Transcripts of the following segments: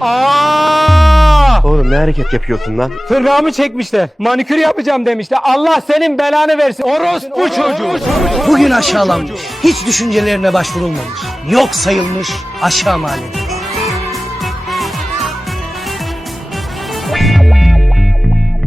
Aa! Oğlum ne hareket yapıyorsun lan? Tırnağımı çekmişler. Manikür yapacağım demişler. Allah senin belanı versin. Orospu çocuğu. Bugün aşağılanmış. Hiç düşüncelerine başvurulmamış. Yok sayılmış aşağı mahalle.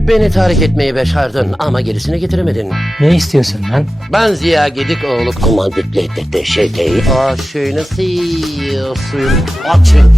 Beni tahrik etmeyi başardın ama gerisini getiremedin. Ne istiyorsun lan? Ben Ziya Gedikoğlu komanditli etti şeyteyi. Aa şöyle sıyıyorsun. Açın.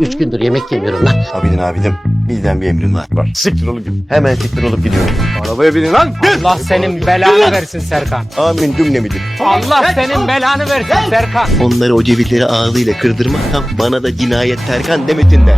Üç gündür yemek yemiyorum lan. Abidin abidim. Bizden bir emrin var. Var. Siktir olup gidiyorum. Hemen siktir olup gidiyorum. Arabaya binin lan. Allah senin belanı versin Serkan. Amin cümle midir? Allah senin belanı versin Serkan. Onları o cevilleri ağzıyla kırdırmaktan bana da cinayet terkan demesinler.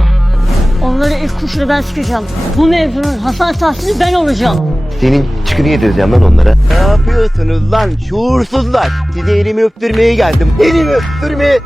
Onları ilk kuşunu ben sıkacağım. Bu mevzunun Hasan tahsili ben olacağım. Senin çıkını yedireceğim lan onlara. Ne yapıyorsunuz lan şuursuzlar? Size elimi öptürmeye geldim. Elimi öptürmeye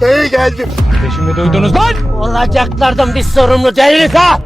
Şeye geldim. Peşimi duydunuz lan. Olacaklardan biz sorumlu değiliz ha.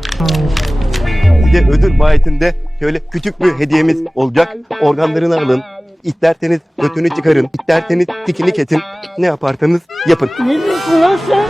Size ödül mahiyetinde şöyle küçük bir hediyemiz olacak. Organlarını alın. İsterseniz götünü çıkarın. İsterseniz tikini kesin. Ne yaparsanız yapın. Ne diyorsun lan sen?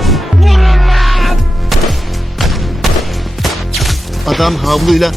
Adam havluyla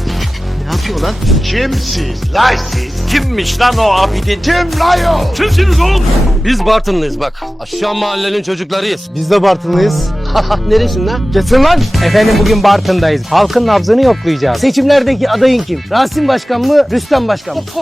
ne yapıyor lan? Kimsiz lan siz? Kimmiş lan o abidin? Kim lan o? Kimsiniz oğlum? Biz Bartınlıyız bak. Aşağı mahallenin çocuklarıyız. Biz de Bartınlıyız. Neresin lan? Kesin lan. Efendim bugün Bartın'dayız. Halkın nabzını yoklayacağız. Seçimlerdeki adayın kim? Rasim Başkan mı? Rüstem Başkan mı?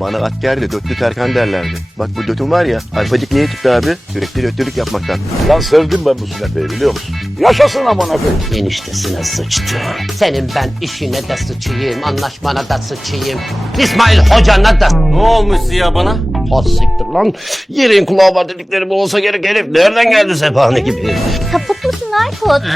Bana askerde döttü Terkan derlerdi. Bak bu dötüm var ya, arpacık niye çıktı abi? Sürekli döttülük yapmaktan. Lan sevdim ben bu sünneteyi biliyor musun? Yaşasın amına koyayım. Eniştesine sıçtı. Senin ben işine de sıçayım, anlaşmana da sıçayım. İsmail hocana da. Ne olmuş Ziya bana? Ha siktir lan. Yerin kulağı var dedikleri bu olsa gerek herif. Nereden geldi sephane gibi? Sapık mısın Aykut?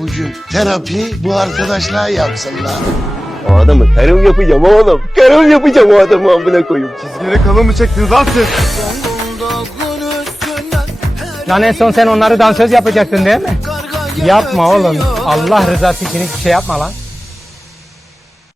Bugün terapi bu arkadaşlar yapsın lan. O adamı karım yapacağım oğlum. Karım yapacağım o adamı amına koyayım. Çizgileri kalın mı çektiniz lan siz? Lan en son sen onları dansöz yapacaktın değil mi? Yapma oğlum. Allah rızası için hiçbir şey yapma lan.